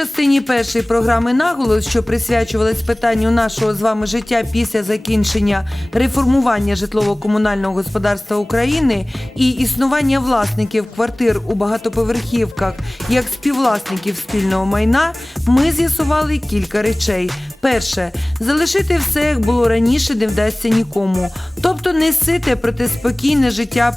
Частині першої програми наголос, що присвячувалась питанню нашого з вами життя після закінчення реформування житлово-комунального господарства України і існування власників квартир у багатоповерхівках як співвласників спільного майна, ми з'ясували кілька речей. Перше, залишити все, як було раніше, не вдасться нікому. Тобто не сите, проте спокійне життя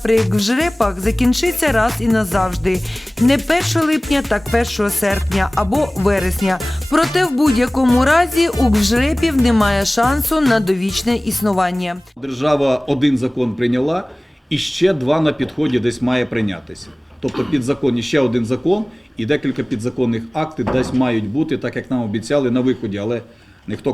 при ГВЖРЕПах закінчиться раз і назавжди. Не 1 липня, так 1 серпня або вересня. Проте в будь-якому разі у ГВЖРЕПів немає шансу на довічне існування. Держава один закон прийняла, і ще два на підході десь має прийнятися. Тобто підзаконні ще один закон і декілька підзаконних актів десь мають бути, так як нам обіцяли на виході, але ніхто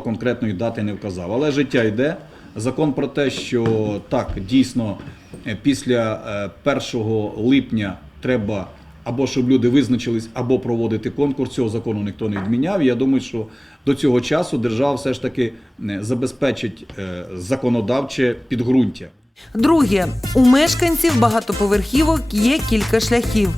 конкретної дати не вказав. Але життя йде. Закон про те, що так дійсно е, після е, 1 липня треба або щоб люди визначились, або проводити конкурс. Цього закону ніхто не відміняв. Я думаю, що до цього часу держава все ж таки е, забезпечить е, законодавче підґрунтя. Друге, у мешканців багатоповерхівок є кілька шляхів: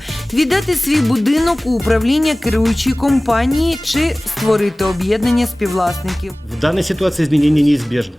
віддати свій будинок у управління керуючій компанії чи створити об'єднання співвласників. В даній ситуації змінення неизбежны.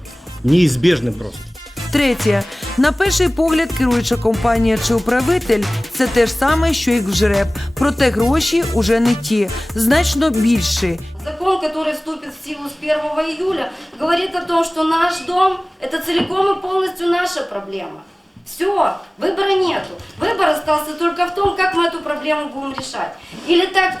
Неизбежны просто. Третє, на перший погляд, керуюча компанія чи управитель це те ж саме, що і ГЖРЕП. Проте гроші уже не ті, значно більші. Закон, который вступит в силу с 1 июля, говорит о том, что наш дом – это целиком и полностью наша проблема. Все, выбора нету. Выбор остался только в том, как мы эту проблему будем решать. Или так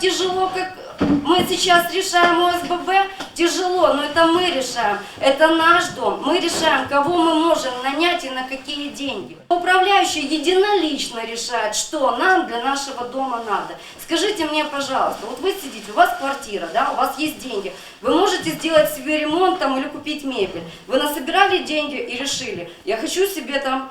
тяжело, как мы сейчас решаем ОСББ, тяжело, но это мы решаем. Это наш дом. Мы решаем, кого мы можем нанять и на какие деньги. Управляющий единолично решает, что нам для нашего дома надо. Скажите мне, пожалуйста, вот вы сидите, у вас квартира, да, у вас есть деньги. Вы можете сделать себе ремонт там или купить мебель. Вы насобирали деньги и решили, я хочу себе там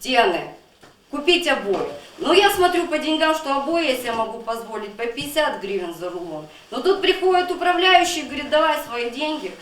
стены, купить обои. Ну, я смотрю по деньгам, что обои я себе могу позволить по 50 гривен за рулон. Но тут приходит управляющий говорит, давай свои деньги.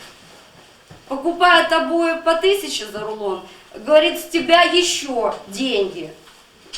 Покупает обои по 1000 за рулон. Говорит, с тебя еще деньги.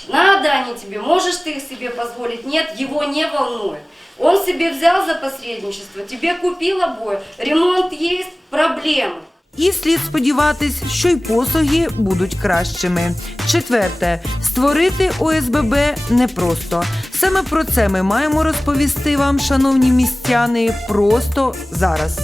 Надо они тебе, можешь ты их себе позволить? Нет, его не волнует. Он себе взял за посредничество, тебе купил обои, ремонт есть, проблемы. І слід сподіватись, що й послуги будуть кращими. Четверте, створити ОСББ непросто. Саме про це ми маємо розповісти вам, шановні містяни, просто зараз.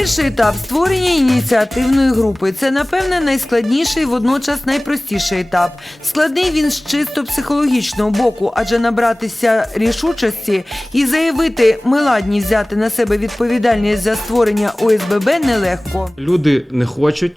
Перший етап створення ініціативної групи. Це, напевне, найскладніший, водночас найпростіший етап. Складний він з чисто психологічного боку, адже набратися рішучості і заявити, ми ладні взяти на себе відповідальність за створення ОСББ нелегко. люди не хочуть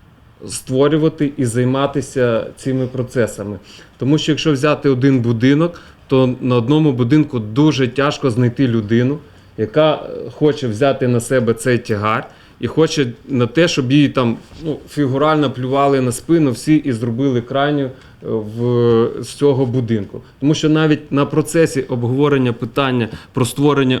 створювати і займатися цими процесами. Тому що якщо взяти один будинок, то на одному будинку дуже тяжко знайти людину, яка е, хоче взяти на себе цей тягар і хоче на те, щоб їй там ну, фігурально плювали на спину всі і зробили крайню е, в, з цього будинку. Тому що навіть на процесі обговорення питання про створення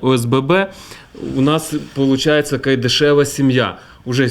ОСББ у нас виходить кайдешева сім'я. Уже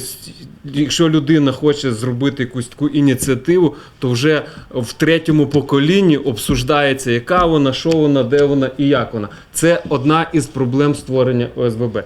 якщо людина хоче зробити якусь таку ініціативу, то вже в третьому поколінні обсуждається, яка вона, що вона, де вона і як вона. Це одна із проблем створення ОСББ.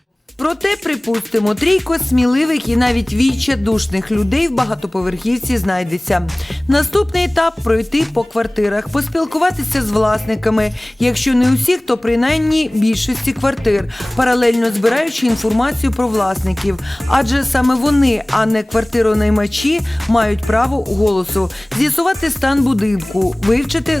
Проте, припустимо, трійко сміливих і навіть відчайдушних людей в багатоповерхівці знайдеться. Наступний етап пройти по квартирах, поспілкуватися з власниками, якщо не усіх, то принаймні більшості квартир, паралельно збираючи інформацію про власників. Адже саме вони, а не квартиронаймачі, мають право голосу, з'ясувати стан будинку, вивчити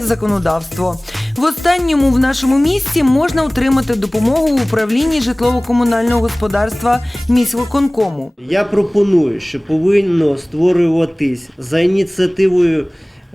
законодавство. В останньому в нашому місті можна отримати допомогу в управлінні житлово-комунального господарства міськвиконкому. Я пропоную, що повинно створюватись за ініціативою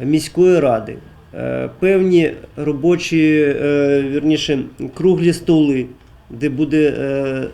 міської ради е, певні робочі, е, вірніше, круглі столи, де буде е,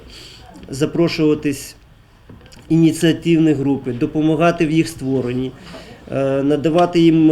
запрошуватись ініціативні групи, допомагати в їх створенні, надавати їм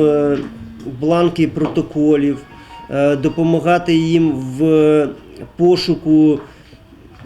бланки протоколів, допомагати їм в пошуку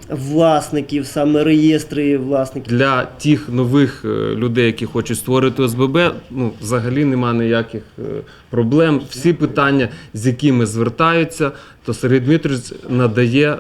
власників, саме реєстри власників. Для тих нових е, людей, які хочуть створити ОСББ, ну взагалі нема ніяких е, проблем. Всі питання, з якими звертаються, то Сергій Дмитрович надає е,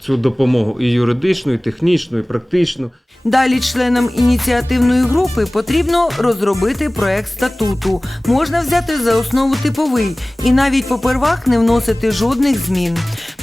цю допомогу і юридичну, і технічну, і практичну. Далі членам ініціативної групи потрібно розробити проект статуту. Можна взяти за основу типовий і навіть попервах не вносити жодних змін.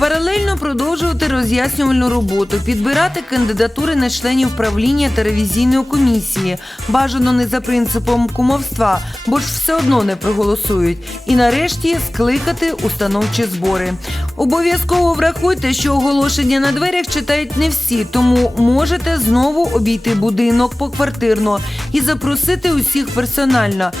Паралельно продовжувати роз'яснювальну роботу, підбирати кандидатури на членів правління та ревізійної комісії. Бажано не за принципом кумовства, бо ж все одно не проголосують. І нарешті скликати установчі збори. Обов'язково врахуйте, що оголошення на дверях читають не всі, тому можете знову обійти будинок поквартирно і запросити усіх персонально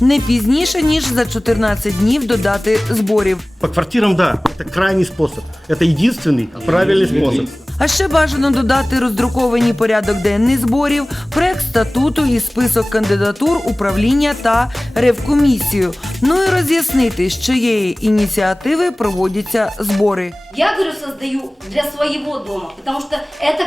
не пізніше ніж за 14 днів до дати зборів. По квартирам, да, это крайний способ. Это единственный правильный способ. А ще бажано додати роздруковані порядок денний зборів, проект статуту і список кандидатур управління та ревкомісію. Ну і роз'яснити, з чиєї ініціативи проводяться збори. Я, говорю, создаю для своего дома, потому что это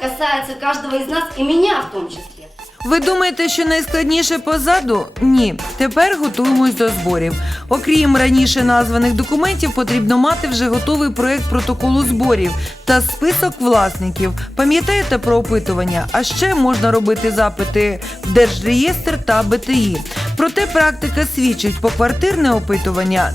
касается каждого из нас и меня в том числе. Ви думаєте, що найскладніше позаду? Ні. Тепер готуємось до зборів. Окрім раніше названих документів, потрібно мати вже готовий проект протоколу зборів та список власників. Пам'ятаєте про опитування? А ще можна робити запити в Держреєстр та БТІ. Проте практика свідчить, поквартирне опитування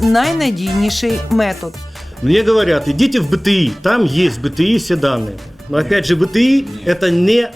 найнадійніший метод. Мне говорят, идите в БТИ, там есть в БТИ все данные. Но опять же, БТИ это не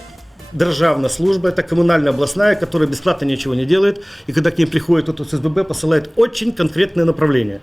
державная служба, это коммунальная областная, которая бесплатно ничего не делает. И когда к ней приходит кто-то с СББ, посылает очень конкретное направление.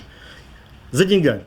За деньгами.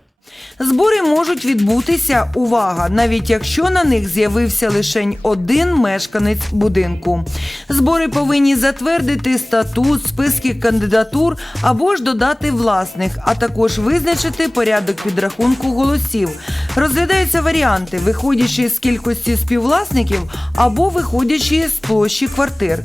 Збори можуть відбутися, увага, навіть якщо на них з'явився лише один мешканець будинку. Збори повинні затвердити статут, списки кандидатур або ж додати власних, а також визначити порядок підрахунку голосів. Розглядаються варіанти, виходячи з кількості співвласників або виходячи з площі квартир.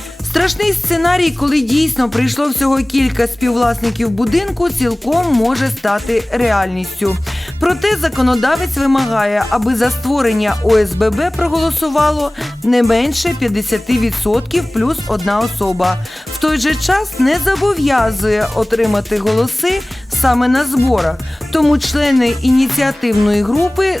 Страшний сценарій, коли дійсно прийшло всього кілька співвласників будинку, цілком може стати реальністю. Проте законодавець вимагає, аби за створення ОСББ проголосувало не менше 50% плюс одна особа. В той же час не зобов'язує отримати голоси саме на зборах. Тому члени ініціативної групи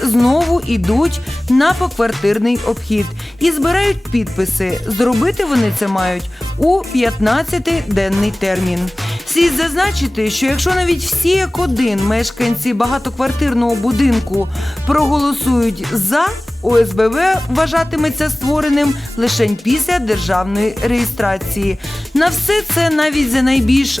знову йдуть на поквартирний обхід і збирають підписи. Зробити вони це мають у 15-денний термін. Слід зазначити, що якщо навіть всі як один мешканці багатоквартирного будинку проголосують за. ОСББ вважатиметься створеним лише після державної реєстрації. На все це навіть за найбільш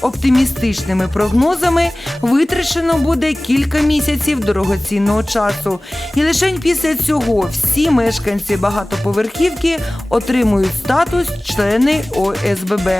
оптимістичними прогнозами витрачено буде кілька місяців дорогоцінного часу. І лише після цього всі мешканці багатоповерхівки отримують статус члени ОСББ.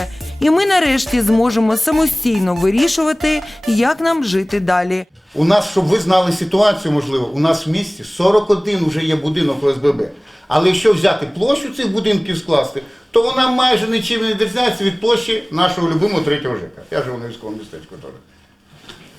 І ми нарешті зможемо самостійно вирішувати, як нам жити далі. У нас, щоб ви знали ситуацію, можливо, у нас в місті 41 вже є будинок ОСББ. Але якщо взяти площу цих будинків скласти, то вона майже нічим не відрізняється від площі нашого любимого третього ЖЕКа. Я живу на військовому містечку теж.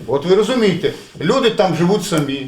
От ви розумієте, люди там живуть самі,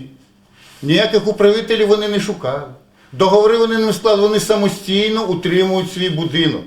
ніяких управителів вони не шукали. Договори вони не склали, вони самостійно утримують свій будинок.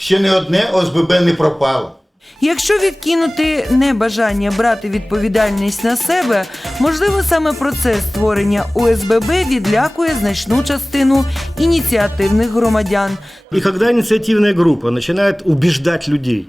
Ще не одне ОСББ не пропало. Якщо відкинути небажання брати відповідальність на себе, можливо, саме процес створення ОСББ відлякує значну частину ініціативних громадян. И когда инициативная группа начинает убеждать людей,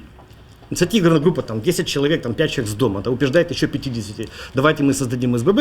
инициативная группа, там 10 человек, там 5 человек с дома, да, убеждает еще 50, давайте мы создадим СББ,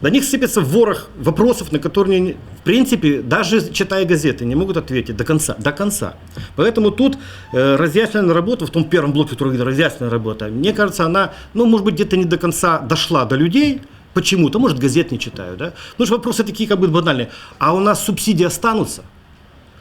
на них сыпется ворох вопросов, на которые, они, в принципе, даже читая газеты, не могут ответить до конца. До конца. Поэтому тут э, разъясненная работа, в том первом блоке, который говорит разъясненная работа, мне кажется, она, ну, может быть, где-то не до конца дошла до людей, почему-то, может, газет не читаю, да? Потому что вопросы такие, как бы, банальные. А у нас субсидии останутся?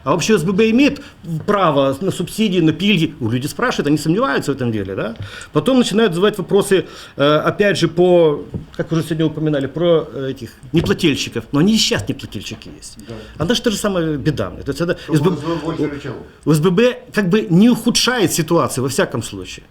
А вообще СББ имеет право на субсидии, на пильги? У люди спрашивают, они сомневаются в этом деле, да? Потом начинают задавать вопросы, э, опять же, по, как уже сегодня упоминали, про э, этих неплательщиков. Но они и сейчас неплательщики есть. А даже та же самая беда. То есть это СББ, больше рычагов. СББ как бы не ухудшает ситуацию во всяком случае.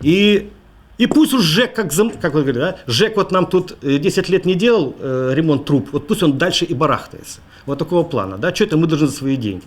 И И пусть уж ЖЭК, как, зам- как вы говорите, да, ЖЭК вот нам тут э, 10 лет не делал э, ремонт труб, вот пусть он дальше и барахтается. Вот такого плана, да, что это мы должны за свои деньги.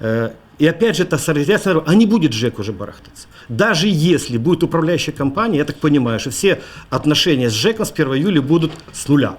Э, И опять же, это солидарность, а не будет ЖЭК уже барахтаться. Даже если будет управляющая компания, я так понимаю, что все отношения с ЖЭКом с 1 июля будут с нуля.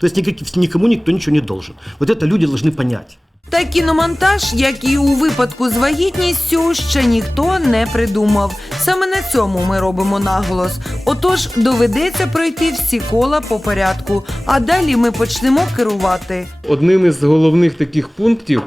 То есть никак- никому никто ничего не должен. Вот это люди должны понять. Та кіномонтаж, як і у випадку з вагітністю, ще ніхто не придумав. Саме на цьому ми робимо наголос. Отож, доведеться пройти всі кола по порядку, а далі ми почнемо керувати. Одним із головних таких пунктів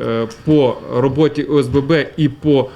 е, по роботі ОСББ і по е,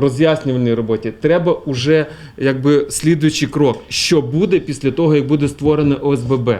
роз'яснювальній роботі треба уже якби слідуючий крок, що буде після того, як буде створене ОСББ.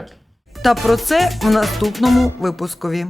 Та про це в наступному випускові.